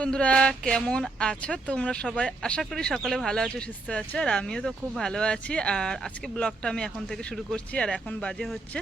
বন্ধুরা, কেমন আছো তোমরা সবাই? আশা করি সকলে ভালো আছো, সুস্থ আছো, আর আমিও তো খুব ভালো আছি। আর আজকে ব্লগটা আমি এখন থেকে শুরু করছি, আর এখন বাজে হচ্ছে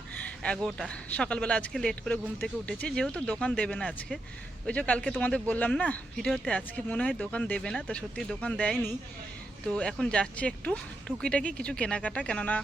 এগারোটা। সকালবেলা আজকে লেট করে ঘুম থেকে উঠেছি, যেহেতু দোকান দেবে না আজকে। ওই যে কালকে তোমাদের বললাম না, ভিডিওতে আজকে মনে হয় দোকান দেবে না, তো সত্যি দোকান দেয়নি। তো এখন যাচ্ছি একটু টুকিটাকি কিছু কেনাকাটা, কেননা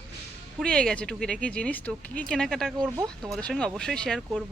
ফুরিয়ে গেছে টুকিটাকি জিনিস। তো কী কী কেনাকাটা করব, তোমাদের সঙ্গে অবশ্যই শেয়ার করব।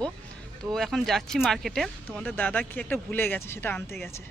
তো এখন যাচ্ছি মার্কেটে। তোমাদের দাদা কি একটা ভুলে গেছে, সেটা আনতে গেছে।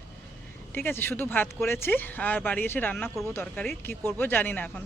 ঠিক আছে, শুধু ভাত করেছি, আর বাড়ি এসে রান্না করব তরকারি। কি করব জানি না এখন।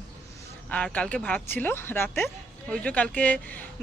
আর কালকে ভাত ছিল রাতে, ওই যে কালকে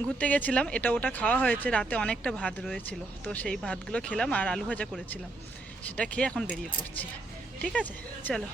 ঘুরতে গেছিলাম, এটা ওটা খাওয়া হয়েছে, রাতে অনেকটা ভাত রয়েছিল। তো সেই ভাতগুলো খেলাম আর আলু ভাজা করেছিলাম। সেটা খেয়ে এখন বেরিয়ে পড়ছি। ঠিক আছে, চলো।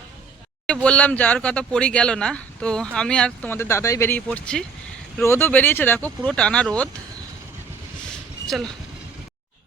বললাম, যাওয়ার কথা পড়ি গেল না, তো আমি আর তোমাদের দাদাই বেরিয়ে পড়ছি। রোদও বেরিয়েছে, দেখো পুরো টানা রোদ। চলো।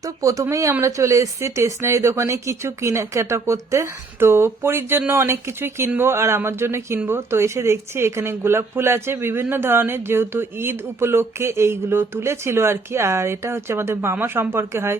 তো প্রথমেই আমরা চলে এসেছি স্টেশনারি দোকানে কিছু কেনাকাটা করতে। তো পরির জন্য অনেক কিছুই কিনবো আর আমার জন্য কিনবো। তো এসে দেখছি এখানে গোলাপ ফুল আছে, বিভিন্ন ধরনের। যেহেতু ঈদ উপলক্ষে এইগুলো তুলেছিল আর কি, আর এটা হচ্ছে আমাদের মামা সম্পর্কে হয়।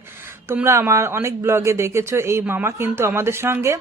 তোমরা আমার অনেক ব্লগে দেখেছ, এই মামা কিন্তু আমাদের সঙ্গে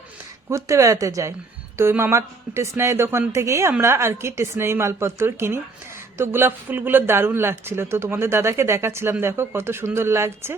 ঘুরতে বেড়াতে যায়। তো ওই মামার স্টেশনারি দোকান থেকেই আমরা আর কি স্টেশনারি মালপত্র কিনি। তো গোলাপ ফুলগুলো দারুণ লাগছিল। তো তোমাদের দাদাকে দেখাচ্ছিলাম, দেখো কত সুন্দর লাগছে।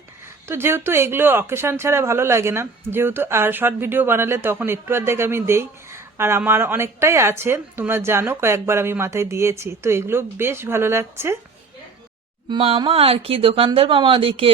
তো যেহেতু এগুলো অকেশান ছাড়া ভালো লাগে না, যেহেতু আর শর্ট ভিডিও বানালে তখন একটু অর্ধেক আমি দেই। আর আমার অনেকটাই আছে, তোমরা জানো কয়েকবার আমি মাথায় দিয়েছি। তো এগুলো বেশ ভালো লাগছে। মামা আর কি, দোকানদার মামা ওদিকে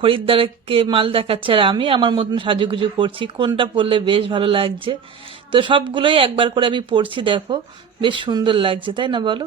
খরিদ্দারকে মাল দেখাচ্ছে আর আমি আমার মতন সাজুগুজু করছি, কোনটা পরলে বেশ ভালো লাগছে। তো সবগুলোই একবার করে আমি পড়ছি দেখো, বেশ সুন্দর লাগছে, তাই না বলো?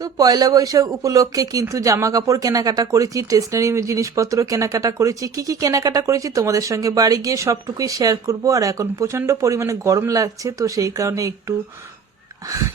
তো পয়লা বৈশাখ উপলক্ষে কিন্তু জামা কাপড় কেনাকাটা করেছি স্টেশনারি জিনিসপত্র কেনাকাটা করেছি। কি কি কেনাকাটা করেছি তোমাদের সঙ্গে বাড়ি গিয়ে সবটুকুই শেয়ার করব। আর এখন প্রচণ্ড পরিমাণে গরম লাগছে, তো সেই কারণে একটু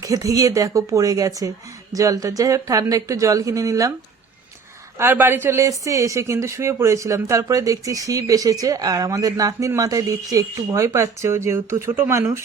খেতে গিয়ে দেখো পড়ে গেছে জলটা। যাই হোক, ঠান্ডা একটু জল কিনে নিলাম। আর বাড়ি চলে এসেছি এসে কিন্তু শুয়ে পড়েছিলাম। তারপরে দেখছি শিব এসেছে আর আমাদের নাতনির মাথায় দিচ্ছে একটু ভয় পাচ্ছে যেহেতু ছোট মানুষ।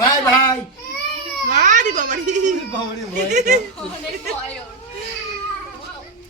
ভাই ভাই। মারি বাবারি বাবারে ভয়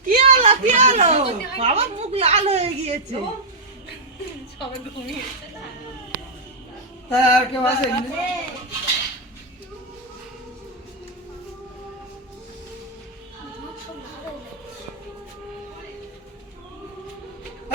কি বাবা মুখ লাল হয়ে গিয়েছে। কেউ আছে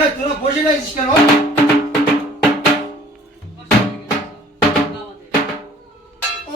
এই তোরা বসে গেছিস কেন? ও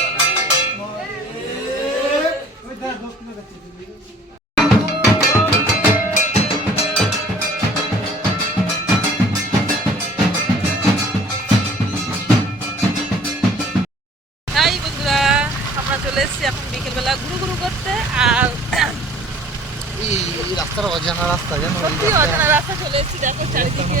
অজানা রাস্তা জানো? সত্যি অজানা রাস্তা চলে এসেছি। দেখো চারিদিকে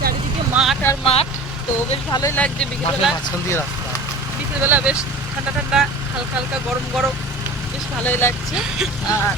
চারিদিকে মাঠ আর মাঠ। তো বেশ ভালোই লাগছে বিকেলবেলা। রাস্তা। বিকেলবেলা বেশ ঠান্ডা ঠান্ডা হালকা হালকা গরম গরম বেশ ভালোই লাগছে। আর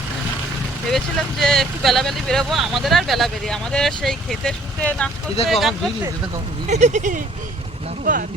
ভেবেছিলাম যে একটু বেলাবেলি বেরোবো। আমাদের আর বেলা বেরিয়ে আমাদের সেই খেতে শুতে নাচ করতে গান করতে।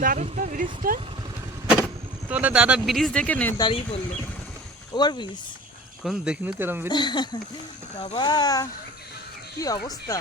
দারুণ তো ব্রিজটা তোমাদের দাদা ব্রিজ দেখে নে দাঁড়িয়ে পড়ল ওভার ব্রিজ কোন দেখিনি তো এরম বাবা, কি অবস্থা?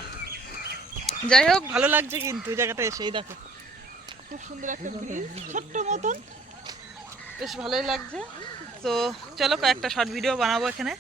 যাই হোক, ভালো লাগছে কিন্তু জায়গাটা এসেই, দেখো। খুব সুন্দর একটা ব্রিজ ছোট্ট মতন। বেশ ভালোই লাগছে। তো চলো কয়েকটা শর্ট ভিডিও বানাবো এখানে।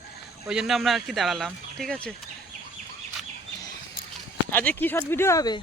ওই জন্য আমরা আর কি দাঁড়ালাম, ঠিক আছে? আজকে কি শর্ট ভিডিও হবে?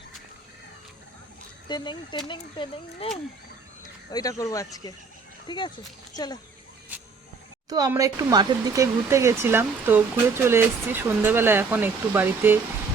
Training training training. ওইটা করব আজকে, ঠিক আছে? চলো। তো আমরা একটু মাঠের দিকে ঘুরতে গেছিলাম, তো ঘুরে চলে এসেছি। সন্ধ্যাবেলা এখন একটু বাড়িতে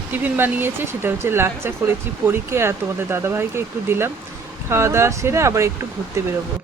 টিফিন বানিয়েছি, সেটা হচ্ছে লাচ্চা করেছি পরীকে আর তোমাদের দাদাভাইকে একটু দিলাম। খাওয়া দাওয়া সেরে আবার একটু ঘুরতে বেরোবো।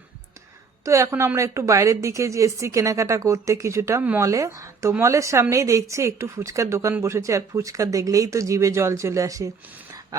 তো এখন আমরা একটু বাইরের দিকে এসছি কেনাকাটা করতে কিছুটা মলে, তো মলের সামনেই দেখছি একটু ফুচকার দোকান বসেছে, আর ফুচকা দেখলেই তো জিভে জল চলে আসে।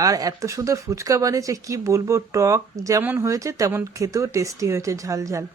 আর এত সুন্দর ফুচকা বানিয়েছে, কি বলব, টক যেমন হয়েছে, তেমন খেতেও টেস্টি হয়েছে, ঝাল ঝাল।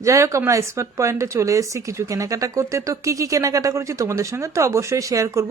যাই হোক আমরা স্মার্ট পয়েন্টে চলে এসেছি কিছু কেনাকাটা করতে তো কি কি কেনাকাটা করেছি তোমাদের সঙ্গে তো অবশ্যই শেয়ার করব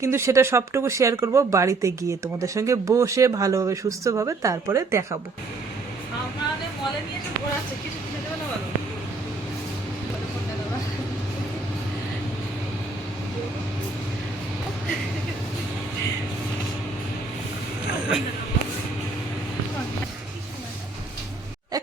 কিন্তু সেটা সবটুকু শেয়ার করব বাড়িতে গিয়ে তোমাদের সঙ্গে বসে ভালোভাবে সুস্থভাবে তারপরে দেখাবো আমাদের মলে নিয়ে ঘোরাচ্ছে কিছু কিনে দেবে না বলো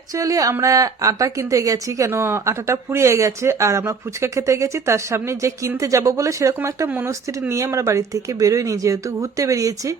অ্যাকচুয়ালি আমরা আটা কিনতে গেছি কেন? আটাটা ফুরিয়ে গেছে আর আমরা ফুচকা খেতে গেছি। তার সামনে যে কিনতে যাব বলে সেরকম একটা মনস্থিতি নিয়ে আমরা বাড়ির থেকে বেরোইনি, যেহেতু ঘুরতে বেরিয়েছি।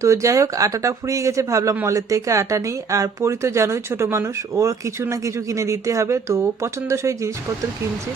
তো যাই হোক, আটাটা ফুরিয়ে গেছে, ভাবলাম মলের থেকে আটা নেই। আর পরি তো জানোই ছোট মানুষ ওর কিছু না কিছু কিনে দিতে হবে, তো পছন্দসই জিনিসপত্র কিনছে।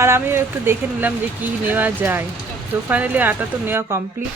আর আমিও একটু দেখে নিলাম যে কি নেওয়া যায়। তো ফাইনালি আটা তো নেওয়া কমপ্লিট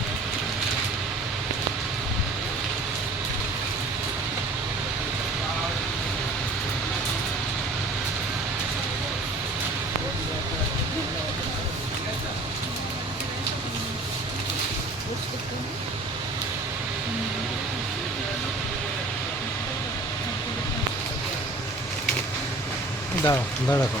দাঁড়াও দাঁড়াও।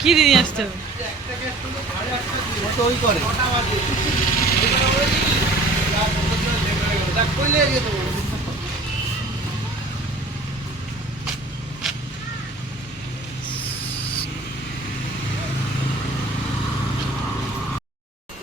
কি দিয়ে আসতে হবে? করে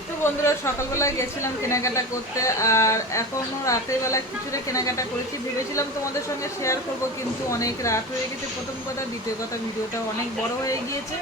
তো বন্ধুরা সকালবেলায় গেছিলাম কেনাকাটা করতে, আর এখনও রাতের বেলায় কিছুটা কেনাকাটা করেছি। ভেবেছিলাম তোমাদের সঙ্গে শেয়ার করব, কিন্তু অনেক রাত হয়ে গেছে। প্রথম কথা, দ্বিতীয় কথা, ভিডিওটা অনেক বড় হয়ে গিয়েছে।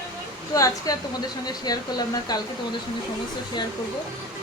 তো আজকে আর তোমাদের সঙ্গে শেয়ার করলাম না, কালকে তোমাদের সঙ্গে সমস্ত শেয়ার করব।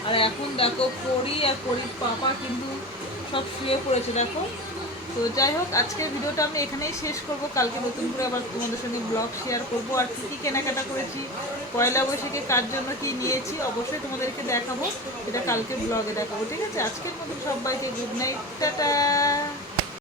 আর এখন দেখো, পরি আর পরির পাপা কিন্তু সব শুয়ে পড়েছে, দেখো। তো যাই হোক, আজকের ভিডিওটা আমি এখানেই শেষ করব। কালকে নতুন করে আবার তোমাদের সঙ্গে ব্লগ শেয়ার করব। আর কী কী কেনাকাটা করেছি, পয়লা বৈশাখে কার জন্য কি নিয়েছি, অবশ্যই তোমাদেরকে দেখাবো। এটা কালকে ব্লগে দেখাবো, ঠিক আছে? আজকের মতো সবাইকে গুড নাইট টাটা!